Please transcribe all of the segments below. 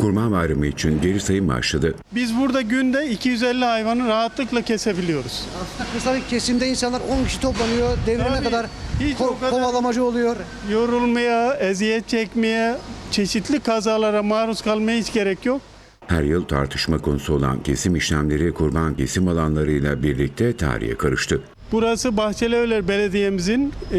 Kurban Bayramı için geri sayım başladı. Biz burada günde 250 hayvanı rahatlıkla kesebiliyoruz. Aslında kısa bir kesimde insanlar 10 kişi toplanıyor. Devrine Tabii, kadar hiç ko- o kadar- kovalamacı oluyor. Yorulmaya, eziyet çekmeye, çeşitli kazalara maruz kalmaya hiç gerek yok. Her yıl tartışma konusu olan kesim işlemleri kurban kesim alanlarıyla birlikte tarihe karıştı. Burası Bahçelievler Belediye'mizin e,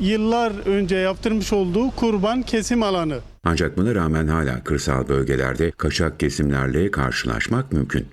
yıllar önce yaptırmış olduğu kurban kesim alanı. Ancak buna rağmen hala kırsal bölgelerde kaçak kesimlerle karşılaşmak mümkün.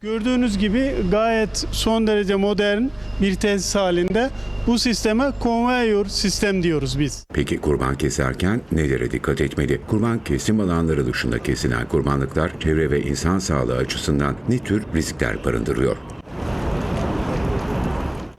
Gördüğünüz gibi gayet son derece modern bir tesis halinde. Bu sisteme konveyör sistem diyoruz biz. Peki kurban keserken nelere dikkat etmeli? Kurban kesim alanları dışında kesilen kurbanlıklar çevre ve insan sağlığı açısından ne tür riskler barındırıyor?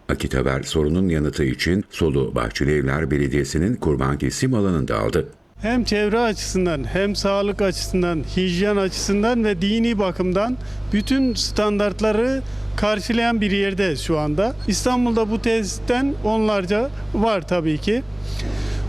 Akit Haber sorunun yanıtı için Solu Bahçelievler Belediyesi'nin kurban kesim alanında aldı. Hem çevre açısından hem sağlık açısından, hijyen açısından ve dini bakımdan bütün standartları karşılayan bir yerdeyiz şu anda. İstanbul'da bu tesisten onlarca var tabii ki.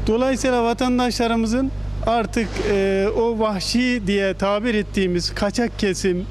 Dolayısıyla vatandaşlarımızın artık e, o vahşi diye tabir ettiğimiz kaçak kesim,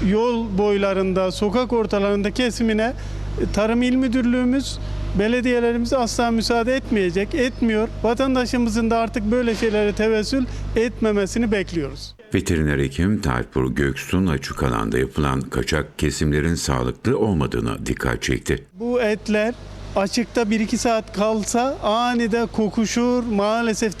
yol boylarında, sokak ortalarında kesimine e, Tarım İl Müdürlüğümüz, belediyelerimiz asla müsaade etmeyecek, etmiyor. Vatandaşımızın da artık böyle şeylere tevessül etmemesini bekliyoruz. Veteriner hekim Tayfur Göksun açık alanda yapılan kaçak kesimlerin sağlıklı olmadığına dikkat çekti. Bu etler açıkta 1-2 saat kalsa anide kokuşur, maalesef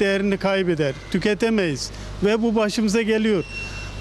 değerini kaybeder. Tüketemeyiz ve bu başımıza geliyor.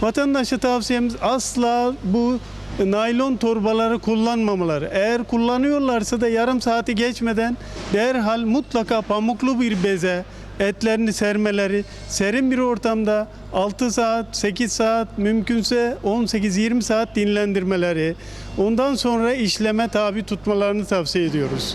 Vatandaşa tavsiyemiz asla bu naylon torbaları kullanmamaları. Eğer kullanıyorlarsa da yarım saati geçmeden derhal mutlaka pamuklu bir beze etlerini sermeleri, serin bir ortamda 6 saat, 8 saat, mümkünse 18-20 saat dinlendirmeleri, ondan sonra işleme tabi tutmalarını tavsiye ediyoruz.